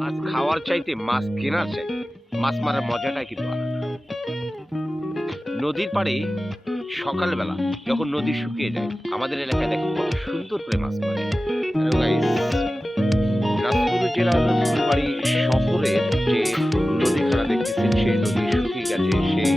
মাছ খাওয়ার চাইতে মাছ কেনার চাইতে মাছ মারার মজাটাই কিন্তু আলাদা। নদীর পাড়ে সকালবেলা যখন নদী শুকিয়ে যায় আমাদের এলাকায় দেখো কত সুন্দর করে মাছ মারে। দিনাজপুর জেলার ফুলবাড়ি শহরের যে নদীখানা দেখতেছেন সেই নদী শুকিয়ে গেছে সেই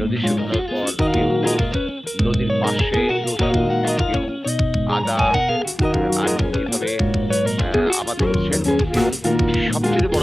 নদী শুকানোর পর কেউ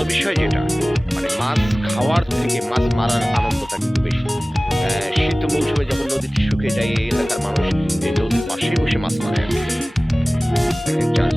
বিষয় যেটা মানে মাছ খাওয়ার থেকে মাছ মারার আনন্দটা কিন্তু বেশি। শীত মৌসুমে যখন নদীটি শুকিয়ে যায়, এই এলাকার মানুষ এই নদীর পাশে বসে মাছ মারে। একজন